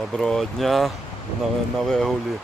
Доброго дня. На, вигулі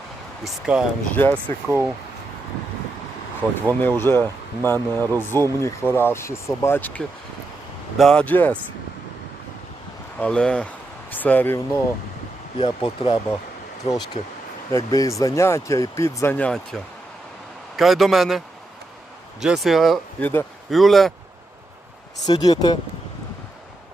іскаємо з Джесикою. Хоч вони вже в мене розумні, хороші собачки. Да, Джес. Але все рівно є потреба трошки якби і заняття, і підзаняття. Кай до мене. Джесіка йде. Юле, сидіти.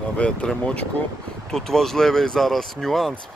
На витримочку. Тут важливий зараз нюанс.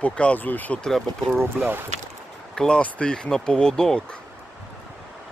Показую, що треба проробляти. Класти їх на поводок.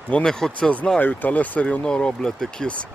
Вони хоч це знають, але все одно роблять якісь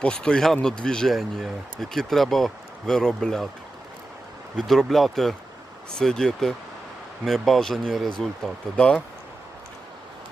постійно движення, які треба виробляти. Відробляти, сидіти, небажані результати. Да?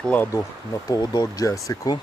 Кладу на поводок Джесіку.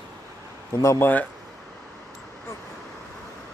Вона має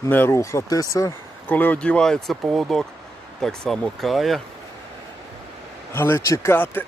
не рухатися, коли одівається поводок. Так само кає. Але чекати.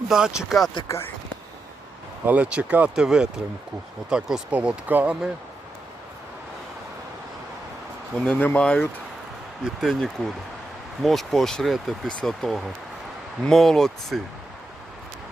Да, чекати кай. Але чекати витримку. Отак з поводками. Вони не мають йти нікуди. Можеш поощрити після того. Молодці.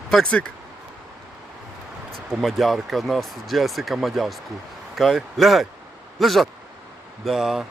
Таксик. Це помадярка нас, Джесіка мадярську. Кай. Лягай. Лежать. Да.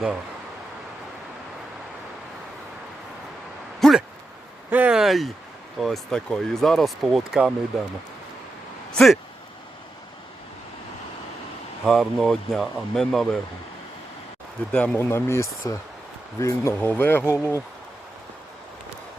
Да. Гуля! Ей! Ось такої. І зараз поводками йдемо. Си! Гарного дня, а ми на вигул. Йдемо на місце вільного вигулу.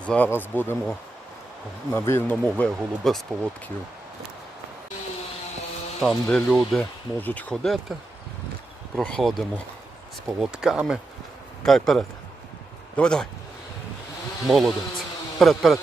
Зараз будемо на вільному вигулу без поводків. Там, де люди можуть ходити, проходимо з поводками. Кай вперед. Давай, давай. Молодець. Вперед, вперед.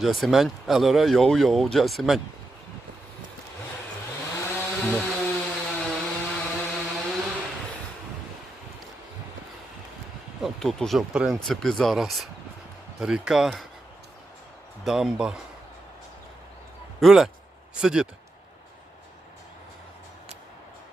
Джесі Мень. Елере, йоу, йоу, Джесі Мень. Ну. А Тут уже в принципі зараз ріка, дамба. Юля, сидіти.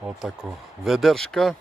Отако. Ведершка.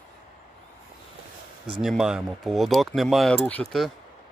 Знімаємо поводок, не має рушити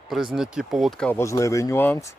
при знятті поводка, важливий нюанс.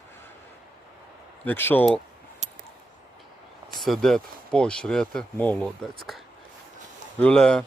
Якщо сидить поощрити, молодець. Юле,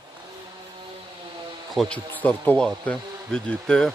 хочуть стартувати, відійти.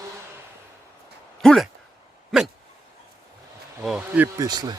Гуляй! Мень! О, і пішли.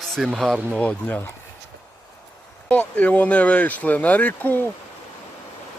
Всім гарного дня. І вони вийшли на ріку.